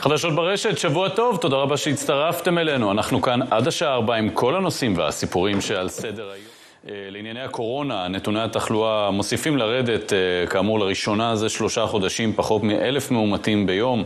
חדשות ברשת, שבוע טוב, תודה רבה שהצטרפתם אלינו. אנחנו כאן עד השעה 4 עם כל הנושאים והסיפורים שעל סדר היום. אה, לענייני הקורונה, נתוני התחלואה מוסיפים לרדת, אה, כאמור לראשונה זה שלושה חודשים, פחות מאלף מאומתים ביום.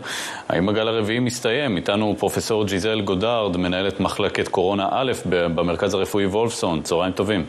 האם הגל הרביעי מסתיים? איתנו פרופסור ג'יזל גודארד, מנהלת מחלקת קורונה א' במרכז הרפואי וולפסון. צהריים טובים.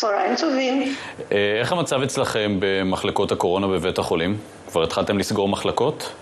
צהריים טובים. אה, איך המצב אצלכם במחלקות הקורונה בבית החולים? כבר התחלתם לסגור מחלקות?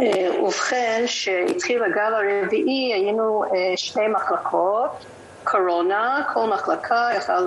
אה, ובכן, כשהתחיל הגל הרביעי היינו אה, שתי מחלקות קורונה, כל מחלקה יכלה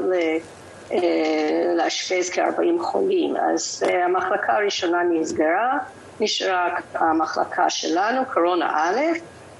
לאשפז כ-40 חולים. אז המחלקה הראשונה נסגרה, נשארה המחלקה שלנו, קורונה א',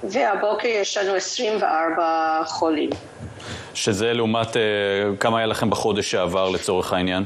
והבוקר יש לנו 24 חולים. שזה לעומת uh, כמה היה לכם בחודש שעבר לצורך העניין?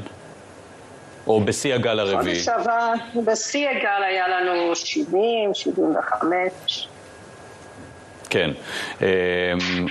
או בשיא הגל הרביעי? בחודש שעבר, בשיא הגל היה לנו 70, 75. כן. אמ,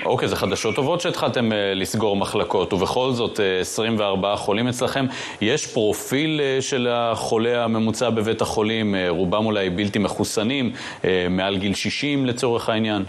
אוקיי, זה חדשות טובות שהתחלתם אה, לסגור מחלקות, ובכל זאת 24 אה, חולים אצלכם. יש פרופיל של החולה הממוצע בבית החולים, רובם אולי בלתי מחוסנים, מעל גיל 60 לצורך העניין?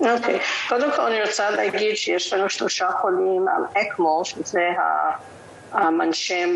אוקיי, okay. קודם כל אני רוצה להגיד שיש לנו שלושה חולים על אקמו, שזה המנשם,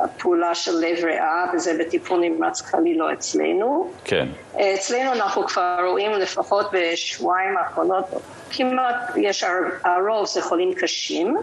הפעולה של לב ריאה, וזה בטיפול נמרץ כללי לא אצלנו. כן. אצלנו אנחנו כבר רואים לפחות בשבועיים האחרונות, כמעט יש הרוב זה חולים קשים.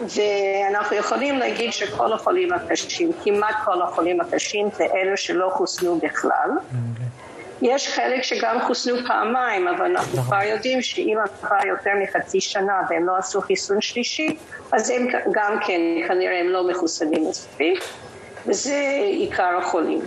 ואנחנו יכולים להגיד שכל החולים הקשים, כמעט כל החולים הקשים זה אלו שלא חוסנו בכלל. Okay. יש חלק שגם חוסנו פעמיים, אבל אנחנו נכון. כבר יודעים שאם עברה יותר מחצי שנה והם לא עשו חיסון שלישי, אז הם גם כן, כנראה הם לא מחוסנים מספיק, וזה עיקר החולים.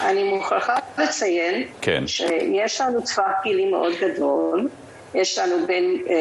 אני מוכרחה לציין כן. שיש לנו טווח גילים מאוד גדול, יש לנו בין אה,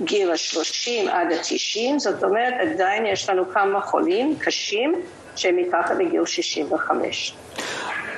גיל ה-30 עד ה-90, זאת אומרת עדיין יש לנו כמה חולים קשים שהם מתחת לגיל 65.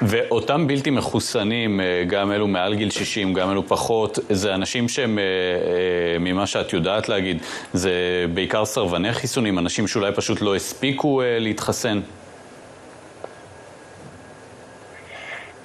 ואותם בלתי מחוסנים, אה, גם אלו מעל גיל 60, גם אלו פחות, זה אנשים שהם, אה, אה, ממה שאת יודעת להגיד, זה בעיקר סרבני חיסונים, אנשים שאולי פשוט לא הספיקו להתחסן?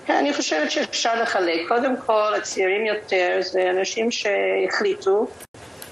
אני חושבת שאפשר לחלק. קודם כל, הצעירים יותר זה אנשים שהחליטו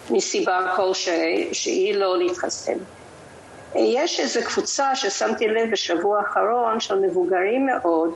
מסיבה כלשהי שהיא לא להתחסן. יש איזו קבוצה ששמתי לב בשבוע האחרון של מבוגרים מאוד,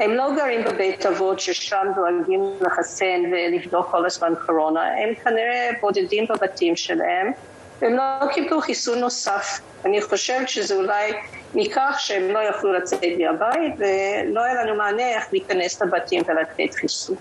הם לא גרים בבית אבות ששם דואגים לחסן ולבדוק כל הזמן קורונה, הם כנראה בודדים בבתים שלהם והם לא קיבלו חיסון נוסף. אני חושבת שזה אולי מכך שהם לא יכלו לצאת מהבית ולא היה לנו מענה איך להיכנס לבתים ולתת חיסון.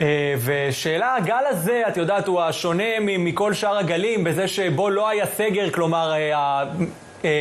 אה, ושאלה, הגל הזה, את יודעת, הוא השונה מכל שאר הגלים בזה שבו לא היה סגר, כלומר, אה,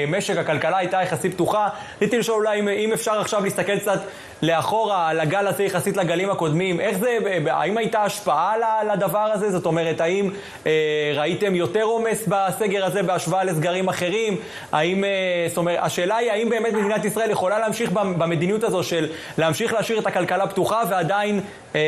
משק, הכלכלה הייתה יחסית פתוחה. רציתי לשאול אולי אם, אם אפשר עכשיו להסתכל קצת לאחורה על הגל הזה יחסית לגלים הקודמים. איך זה, האם הייתה השפעה לדבר הזה? זאת אומרת, האם אה, ראיתם יותר עומס בסגר הזה בהשוואה לסגרים אחרים? האם, אה, זאת אומרת, השאלה היא האם באמת מדינת ישראל יכולה להמשיך במדיניות הזו של להמשיך להשאיר את הכלכלה פתוחה ועדיין אה,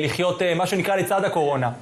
לחיות אה, מה שנקרא לצד הקורונה? אה,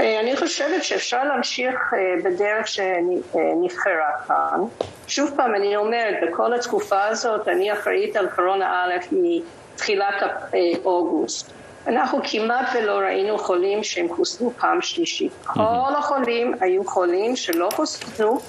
אני חושבת שאפשר להמשיך אה, בדרך שנבחרה כאן. שוב פעם, אני אומרת, בכל התקופה הזאת אני אחראית על קורונה א' מתחילת אה, אוגוסט. אנחנו כמעט ולא ראינו חולים שהם חוסנו פעם שלישית. כל החולים היו חולים שלא חוסנו,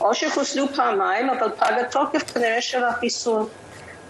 או שחוסנו פעמיים, אבל פג התוקף כנראה של החיסון.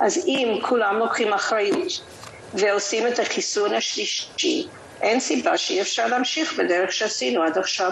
אז אם כולם לוקחים אחריות ועושים את החיסון השלישי, אין סיבה שאי אפשר להמשיך בדרך שעשינו עד עכשיו.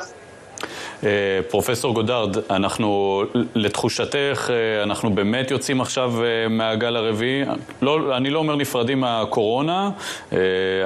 אה, פרופסור גודארד, אנחנו, לתחושתך, אה, אנחנו באמת יוצאים עכשיו אה, מהגל הרביעי? לא, אני לא אומר נפרדים מהקורונה,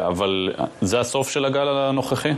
אבל זה הסוף של הגל הנוכחי?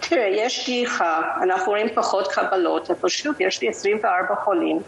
תראה, יש דעיכה, אנחנו רואים פחות קבלות, פשוט יש לי 24 חולים,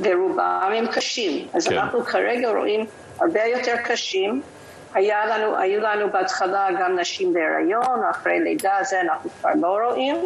ורובם הם קשים. אז כן. אנחנו כרגע רואים הרבה יותר קשים, היו לנו בהתחלה גם נשים בהיריון, אחרי לידה זה אנחנו כבר לא רואים,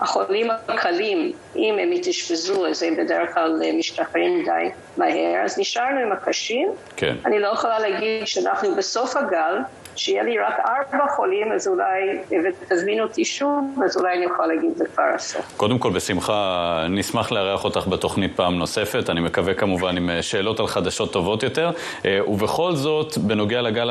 החולים הקלים, אם הם יתאשפזו, אז הם בדרך כלל משתחררים די מהר, אז נשארנו עם הקשים. כן. אני לא יכולה להגיד שאנחנו בסוף הגל, שיהיה לי רק ארבע חולים, אז אולי, ותזמין אותי שוב, אז אולי אני אוכל להגיד זה כבר הסוף. קודם כל, בשמחה, נשמח לארח אותך בתוכנית פעם נוספת. אני מקווה כמובן עם שאלות על חדשות טובות יותר. ובכל זאת, בנוגע לגל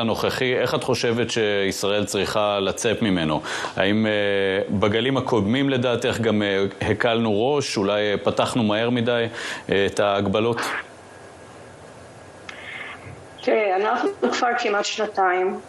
הנוכחי, איך את חושבת שישראל צריכה לצאת ממנו? האם בגלים הקודמים לדעתך גם הקלנו ראש? אולי פתחנו מהר מדי את ההגבלות? תראה, אנחנו כבר כמעט שנתיים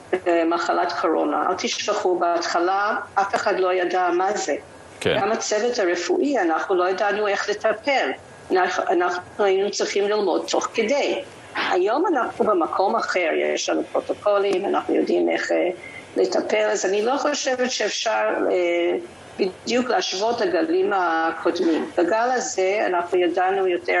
במחלת קורונה. אל תשכחו, בהתחלה אף אחד לא ידע מה זה. כן. גם הצוות הרפואי, אנחנו לא ידענו איך לטפל. אנחנו, אנחנו היינו צריכים ללמוד תוך כדי. היום אנחנו במקום אחר, יש לנו פרוטוקולים, אנחנו יודעים איך אה, לטפל, אז אני לא חושבת שאפשר אה, בדיוק להשוות לגלים הקודמים. בגל הזה אנחנו ידענו יותר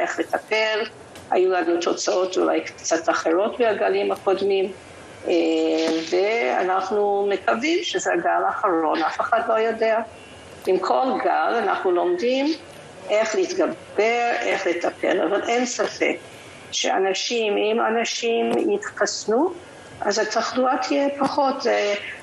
איך לטפל, היו לנו תוצאות אולי קצת אחרות מהגלים הקודמים. ואנחנו מקווים שזה הגל האחרון, אף אחד לא יודע. עם כל גל אנחנו לומדים איך להתגבר, איך לטפל, אבל אין ספק שאנשים, אם אנשים יתחסנו, אז התחלואה תהיה פחות.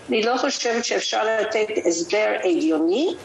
אני לא חושבת שאפשר לתת הסבר הגיוני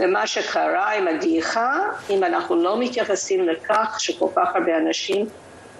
למה שקרה עם הדעיכה, אם אנחנו לא מתייחסים לכך שכל כך הרבה אנשים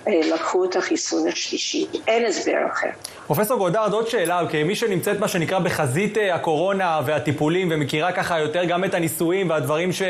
לקחו את החיסון השלישי. אין הסבר אחר. פרופסור גודרד, עוד שאלה, כמי שנמצאת מה שנקרא בחזית הקורונה והטיפולים ומכירה ככה יותר גם את הניסויים והדברים ש...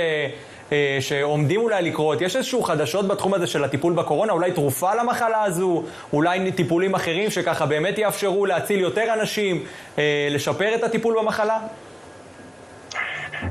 שעומדים אולי לקרות, יש איזשהו חדשות בתחום הזה של הטיפול בקורונה? אולי תרופה למחלה הזו? אולי טיפולים אחרים שככה באמת יאפשרו להציל יותר אנשים, לשפר את הטיפול במחלה?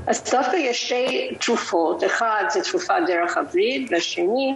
אז דווקא יש שתי תרופות, אחד זה תרופה דרך הווריד, והשני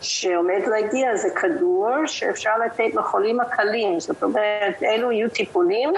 שעומד להגיע זה כדור שאפשר לתת לחולים הקלים, זאת אומרת, אלו יהיו טיפולים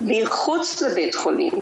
מחוץ לבית חולים,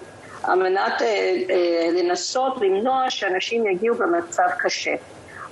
על מנת אה, אה, לנסות למנוע שאנשים יגיעו במצב קשה.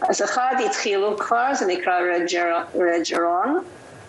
אז אחד התחילו כבר, זה נקרא רג'ר, רג'רון,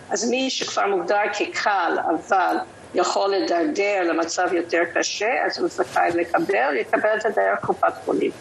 אז מי שכבר מוגדר כקל, אבל יכול לדרדר למצב יותר קשה, אז הוא זכאי לקבל, יקבל את זה דרך קופת חולים.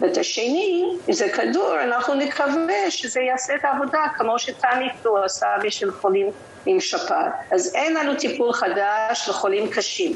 ואת השני, זה כדור, אנחנו נקווה שזה יעשה את העבודה כמו שטעני פלו עשה בשביל חולים עם שפעת. אז אין לנו טיפול חדש לחולים קשים,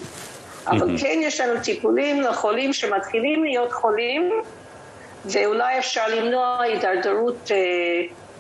אבל כן יש לנו טיפולים לחולים שמתחילים להיות חולים, ואולי אפשר למנוע הידרדרות אה,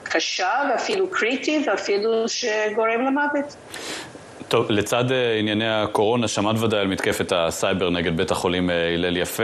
קשה ואפילו קריטית ואפילו שגורם למוות. טוב, לצד ענייני הקורונה, שמעת ודאי על מתקפת הסייבר נגד בית החולים הלל יפה.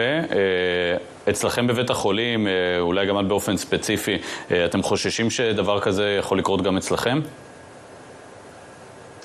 אצלכם בבית החולים, אולי גם את באופן ספציפי, אתם חוששים שדבר כזה יכול לקרות גם אצלכם?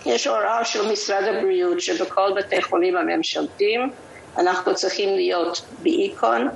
יש הוראה של משרד הבריאות שבכל בתי חולים הממשלתיים אנחנו צריכים להיות באיקון,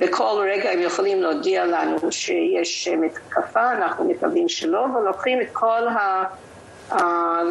בכל רגע הם יכולים להודיע לנו שיש מתקפה, אנחנו מקווים שלא, ולוקחים את כל ה...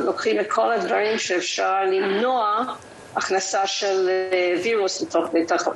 לוקחים את כל הדברים שאפשר למנוע הכנסה של וירוס לתוך, לתוך,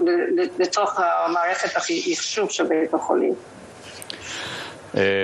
לתוך המערכת המחשוב של בית החולים.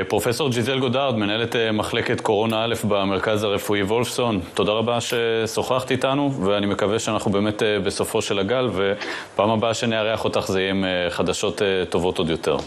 פרופסור ג'יזל גודארד, מנהלת מחלקת קורונה א' במרכז הרפואי וולפסון, תודה רבה ששוחחת איתנו, ואני מקווה שאנחנו באמת בסופו של הגל, ופעם הבאה שנארח אותך זה יהיה עם חדשות טובות עוד יותר.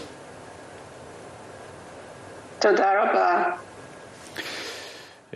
תודה רבה.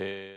אה,